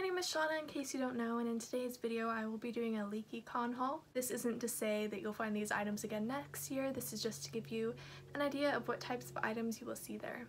my name is Shauna in case you don't know and in today's video I will be doing a LeakyCon haul. This isn't to say that you'll find these items again next year, this is just to give you an idea of what types of items you will see there.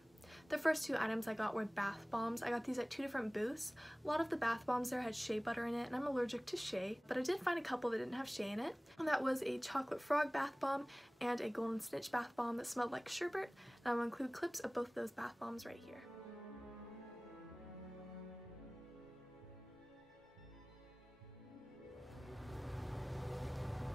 The first two items I got were bath bombs. I got these at two different booths. A lot of the bath bombs there had shea butter in it and I'm allergic to shea, but I did find a couple that didn't have shea in it. And that was a chocolate frog bath bomb and a golden snitch bath bomb that smelled like sherbet. And I will include clips of both those bath bombs right here.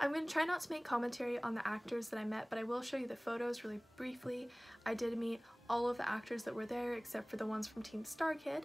I'm going to try not to make commentary on the actors that I met, but I will show you the photos really briefly. I did meet all of the actors that were there except for the ones from Team Star Kid.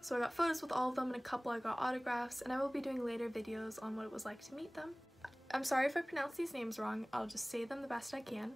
So I got photos with all of them and a couple I got autographs and I will be doing later videos on what it was like to meet them. I'm sorry if I pronounce these names wrong, I'll just say them the best I can.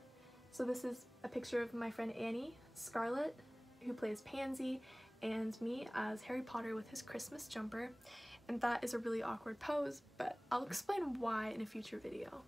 So this is a picture of my friend Annie, Scarlett, who plays Pansy, and me as Harry Potter with his Christmas jumper and that is a really awkward pose, but I'll explain why in a future video.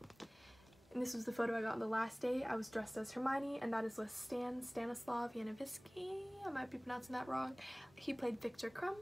And this was the photo I got on the last day. I was dressed as Hermione, and that is with Stan Stanislav Yanovisky. I might be pronouncing that wrong. He played Viktor Krum.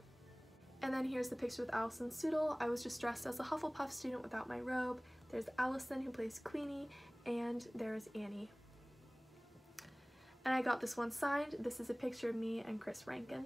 And then here's the picture with Alison Sudol. I was just dressed as a Hufflepuff student without my robe. There's Alison who plays Queenie, and there's Annie. And I got this one signed. This is a picture of me and Chris Rankin,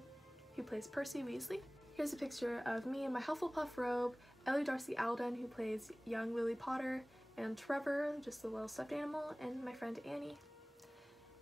who plays Percy Weasley. Here's a picture of me in my Hufflepuff robe, Ellie Darcey Alden who plays young Lily Potter, and Trevor, just a little stuffed animal, and my friend Annie.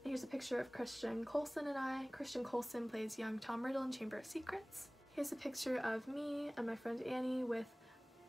And here's a picture of Christian Coulson and I. Christian Coulson plays young Tom Riddle in Chamber of Secrets. Here's a picture of me and my friend Annie with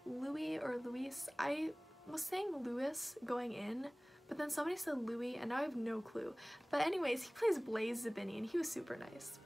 Louis or Luis. I was saying Louis going in, but then somebody said Louis and now I have no clue. But anyways, he plays Blaise Zabini and he was super nice.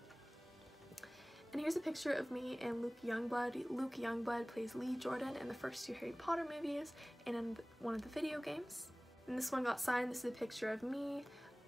And here's a picture of me and Luke Youngblood. Luke Youngblood plays Lee Jordan in the first two Harry Potter movies and in one of the video games. And this one got signed. This is a picture of me,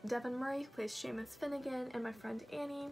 Devon Murray who plays Seamus Finnigan, and my friend Annie.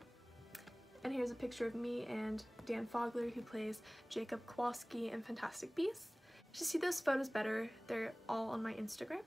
And here's a picture of me and Dan Fogler who plays Jacob Kowalski in Fantastic Beasts. To see those photos better, they're all on my Instagram.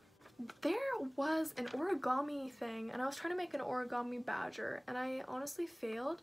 There was an origami thing and I was trying to make an origami badger and I honestly failed.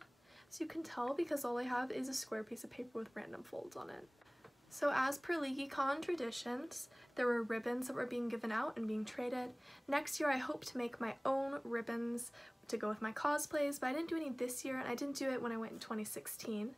You can tell because all I have is a square piece of paper with random folds on it. So as per LeakyCon traditions, there were ribbons that were being given out and being traded. Next year I hope to make my own ribbons to go with my cosplays, but I didn't do any this year and I didn't do it when I went in 2016.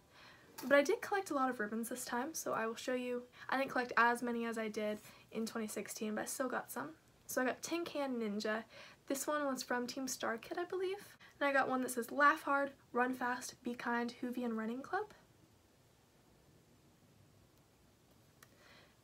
But I did collect a lot of ribbons this time, so I will show you. I didn't collect as many as I did in 2016, but I still got some. So I got Tin Can Ninja. This one was from Team Star Kid, I believe. And I got one that says laugh hard, run fast, be kind, Whovian Running Club.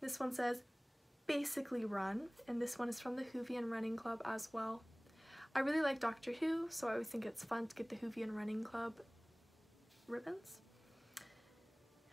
This one says basically run, and this one is from the Whovian Running Club as well. I really like Doctor Who, so I always think it's fun to get the Whovian Running Club ribbons.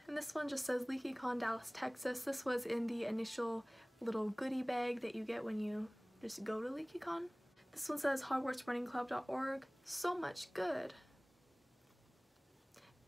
And this one just says LeakyCon Dallas, Texas. This was in the initial little goodie bag that you get when you just go to LeakyCon. This one says hogwartsrunningclub.org. So much good.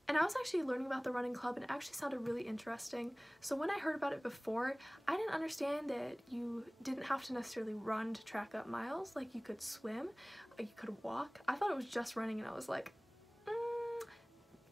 And I was actually learning about the running club and it actually sounded really interesting. So when I heard about it before, I didn't understand that you didn't have to necessarily run to track up miles. Like you could swim, you could walk. I thought it was just running and I was like, mm,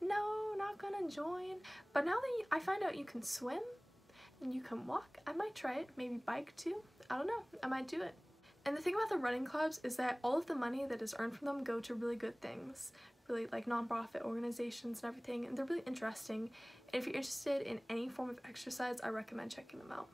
no, not gonna join. But now that I find out you can swim and you can walk, I might try it. Maybe bike too. I don't know. I might do it. And the thing about the running clubs is that all of the money that is earned from them go to really good things, really like nonprofit organizations and everything, and they're really interesting. And if you're interested in any form of exercise, I recommend checking them out.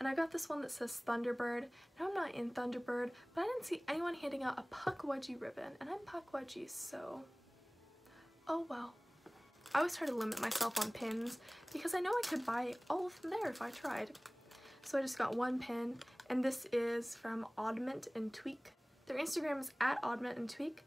And I got this one that says Thunderbird. Now I'm not in Thunderbird, but I didn't see anyone handing out a Pukwudgie ribbon, and I'm Pukwudgie, so Oh well. I always try to limit myself on pins because I know I could buy all of them there if I tried. So I just got one pin and this is from Oddment and Tweak. Their Instagram is at Oddment and Tweak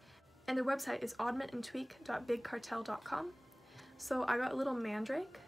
and their website is oddmentandtweak.bigcartel.com. So I got a little mandrake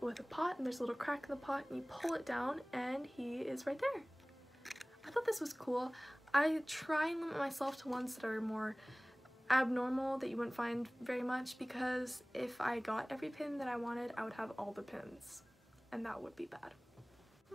with a pot and there's a little crack in the pot and you pull it down and he is right there. I thought this was cool. I try and limit myself to ones that are more abnormal that you wouldn't find very much because if I got every pin that I wanted I would have all the pins and that would be bad.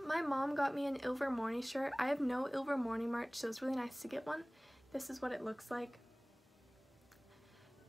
My mom got me an Ilvermorny shirt. I have no Ilvermorny merch so it's really nice to get one. This is what it looks like.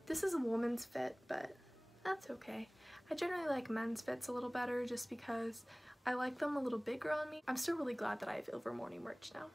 This is a woman's fit but that's okay. I generally like men's fits a little better just because I like them a little bigger on me. I'm still really glad that I have Ilvermorny merch now.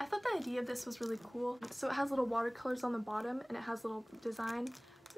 I thought the idea of this was really cool. So it has little watercolors on the bottom and it has little design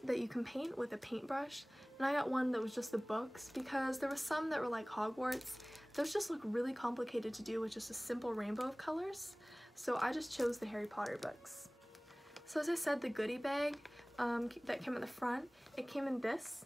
that you can paint with a paintbrush. And I got one that was just the books because there were some that were like Hogwarts. Those just look really complicated to do with just a simple rainbow of colors. So I just chose the Harry Potter books. So as I said, the goodie bag um, that came at the front, it came in this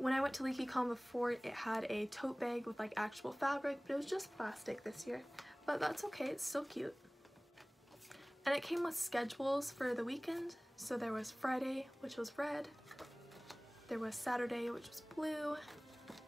when I went to LeakyCon before, it had a tote bag with like actual fabric, but it was just plastic this year. But that's okay, it's still cute. And it came with schedules for the weekend. So there was Friday, which was red. There was Saturday, which was blue.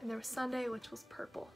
And there was Sunday, which was purple.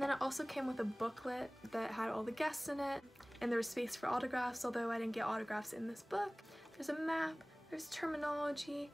And then it also came with a booklet that had all the guests in it. And there was space for autographs, although I didn't get autographs in this book. There's a map, there's terminology,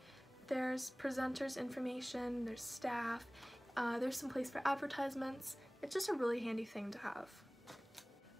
there's presenters information, there's staff, uh, there's some place for advertisements. It's just a really handy thing to have.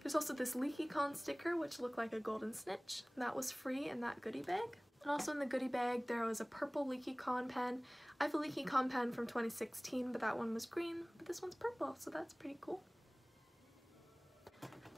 There's also this LeakyCon sticker which looked like a golden snitch. That was free in that goodie bag. And also in the goodie bag there was a purple LeakyCon pen. I have a LeakyCon pen from 2016 but that one was green, but this one's purple so that's pretty cool.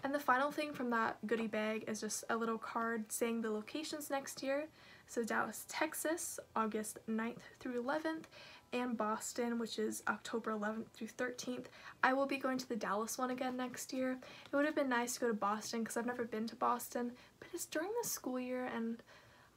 And the final thing from that goodie bag is just a little card saying the locations next year. So Dallas, Texas, August 9th through 11th, and Boston, which is October 11th through 13th. I will be going to the Dallas one again next year. It would have been nice to go to Boston because I've never been to Boston, but it's during the school year and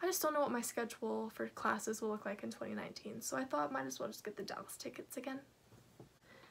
I just don't know what my schedule for classes will look like in 2019, so I thought I might as well just get the Dallas tickets again.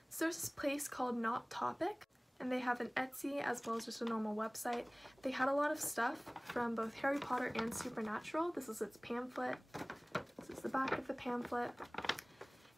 So there's this place called Not Topic and they have an Etsy as well as just a normal website. They had a lot of stuff from both Harry Potter and Supernatural. This is its pamphlet. This is the back of the pamphlet.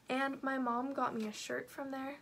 And my mom got me a shirt from there.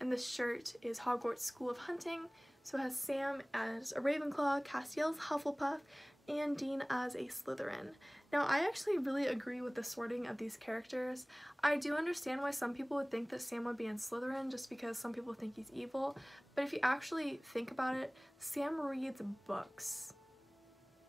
And this shirt is Hogwarts School of Hunting. So it has Sam as a Ravenclaw, Castiel's Hufflepuff, and Dean as a Slytherin. Now I actually really agree with the sorting of these characters. I do understand why some people would think that Sam would be in Slytherin just because some people think he's evil, but if you actually think about it, Sam reads books.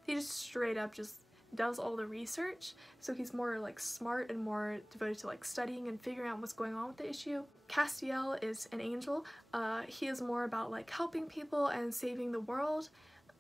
He just straight up just does all the research, so he's more like smart and more devoted to like studying and figuring out what's going on with the issue. Castiel is an angel. Uh, he is more about like helping people and saving the world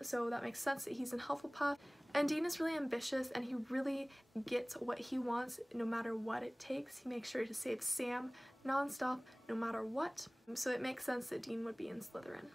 so that makes sense that he's in Hufflepuff. And Dean is really ambitious and he really gets what he wants no matter what it takes. He makes sure to save Sam nonstop no matter what. So it makes sense that Dean would be in Slytherin.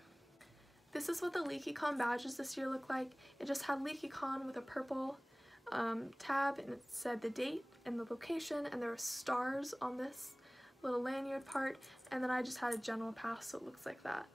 This is what the LeakyCon badges this year look like. It just had LeakyCon with a purple um, tab and it said the date and the location and there were stars on this little lanyard part and then I just had a general pass so it looks like that.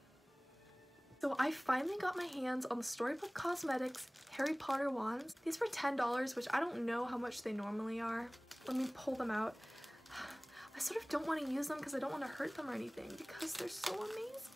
So I finally got my hands on the Storybook Cosmetics Harry Potter wands. These were $10, which I don't know how much they normally are. Let me pull them out. I sort of don't want to use them because I don't want to hurt them or anything because they're so amazing.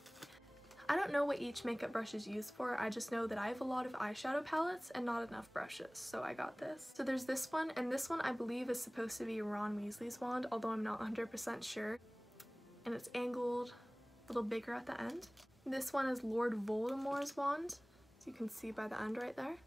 I don't know what each makeup brush is used for, I just know that I have a lot of eyeshadow palettes and not enough brushes, so I got this. So there's this one, and this one I believe is supposed to be Ron Weasley's wand, although I'm not 100% sure. And it's angled a little bigger at the end. This one is Lord Voldemort's wand, as you can see by the end right there.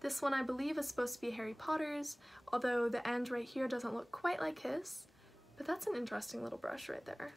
This one I believe is supposed to be Harry Potter's, although the end right here doesn't look quite like his, but that's an interesting little brush right there.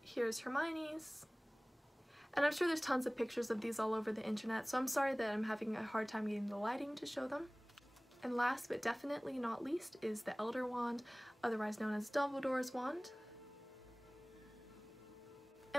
Here's Hermione's. And I'm sure there's tons of pictures of these all over the internet, so I'm sorry that I'm having a hard time getting the lighting to show them. And last but definitely not least is the Elder Wand, otherwise known as Dumbledore's Wand.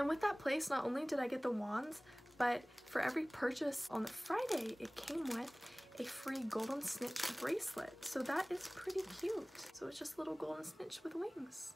And with that place, not only did I get the wands, but for every purchase on the Friday it came with, a free golden snitch bracelet. So that is pretty cute. So it's just a little golden snitch with wings.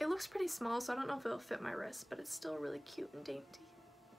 It looks pretty small, so I don't know if it'll fit my wrist, but it's still really cute and dainty.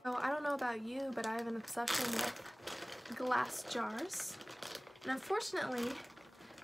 So I don't know about you, but I have an obsession with glass jars. And unfortunately,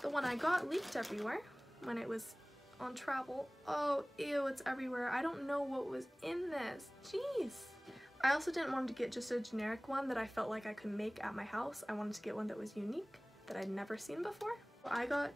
the one I got leaked everywhere when it was on travel. Oh, ew, it's everywhere. I don't know what was in this. Jeez. I also didn't want to get just a generic one that I felt like I could make at my house. I wanted to get one that was unique, that I'd never seen before. I got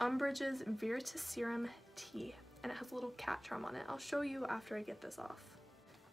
Umbridge's Veritaserum tea, and it has a little cat charm on it. I'll show you after I get this off.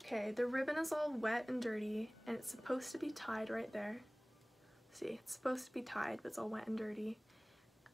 Okay, the ribbon is all wet and dirty, and it's supposed to be tied right there. See, it's supposed to be tied, but it's all wet and dirty.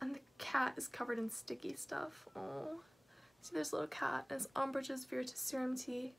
And the cat is covered in sticky stuff. Oh, see there's a little cat. It's Umbridge's Veritaserum tea.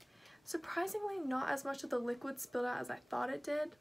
Surprisingly, not as much of the liquid spilled out as I thought it did.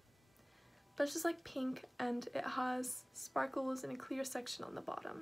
But it's just like pink and it has sparkles in a clear section on the bottom.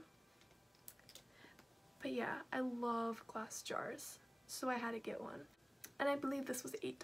But yeah, I love glass jars, so I had to get one. And I believe this was $8.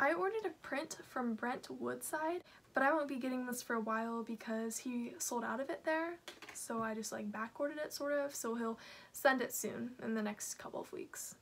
I ordered a print from Brent Woodside, but I won't be getting this for a while because he sold out of it there. So I just like back ordered it sort of, so he'll send it soon in the next couple of weeks.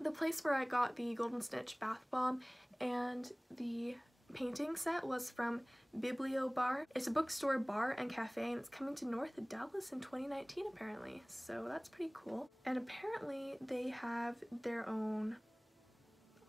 The place where I got the Golden Snitch bath bomb and the painting set was from Biblio Bar. It's a bookstore, bar, and cafe, and it's coming to North Dallas in 2019 apparently, so that's pretty cool. And apparently they have their own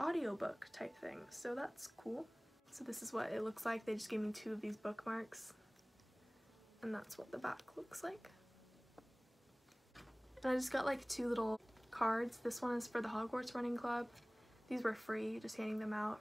audiobook type thing, so that's cool. So this is what it looks like. They just gave me two of these bookmarks, and that's what the back looks like. And I just got like two little cards. This one is for the Hogwarts Running Club. These were free, just handing them out.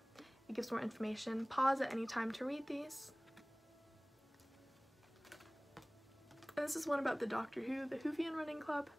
It gives more information. Pause at any time to read these. And this is one about the Doctor Who, the Whovian Running Club.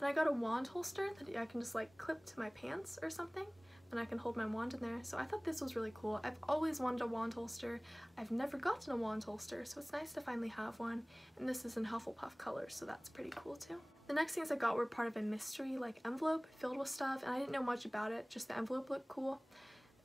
Then I got a wand holster that I can just like clip to my pants or something and I can hold my wand in there. So I thought this was really cool. I've always wanted a wand holster. I've never gotten a wand holster, so it's nice to finally have one. And this is in Hufflepuff colors, so that's pretty cool too. The next things I got were part of a mystery like envelope filled with stuff, and I didn't know much about it, just the envelope looked cool.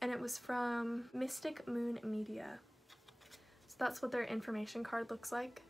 And it was from Mystic Moon Media. So that's what their information card looks like.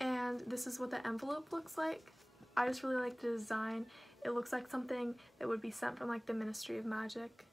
And this is what the envelope looks like. I just really like the design. It looks like something that would be sent from like the Ministry of Magic.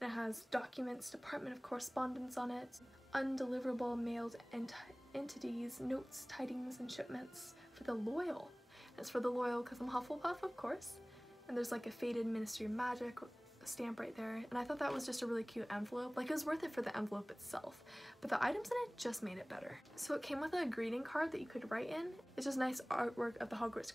It has documents, Department of Correspondence on it, undeliverable mailed ent entities, notes, tidings, and shipments for the loyal. It's for the loyal because I'm Hufflepuff, of course. And there's like a faded Ministry of Magic stamp right there and I thought that was just a really cute envelope like it was worth it for the envelope itself but the items in it just made it better so it came with a greeting card that you could write in it's just nice artwork of the Hogwarts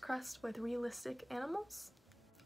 crest with realistic animals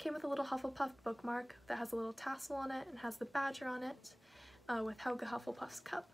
Came with a little Hufflepuff bookmark that has a little tassel on it and has the badger on it uh, with Helga Hufflepuff's cup.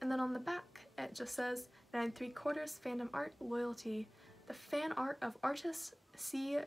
And then on the back it just says 9 3 quarters fandom art loyalty. The fan art of artist C.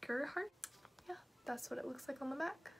Gerhardt. Yeah, that's what it looks like on the back.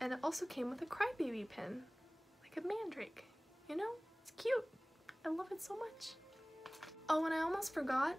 And it also came with a crybaby pin, like a mandrake. You know, it's cute. I love it so much. Oh, and I almost forgot,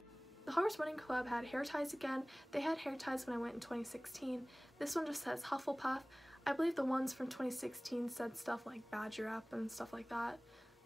the Hogwarts Running Club had hair ties again. They had hair ties when I went in 2016. This one just says Hufflepuff. I believe the ones from 2016 said stuff like Badger Up and stuff like that.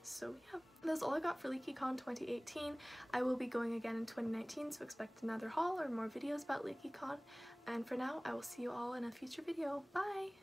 So yeah, that's all I got for LeakyCon 2018. I will be going again in 2019, so expect another haul or more videos about LeakyCon. And for now, I will see you all in a future video. Bye!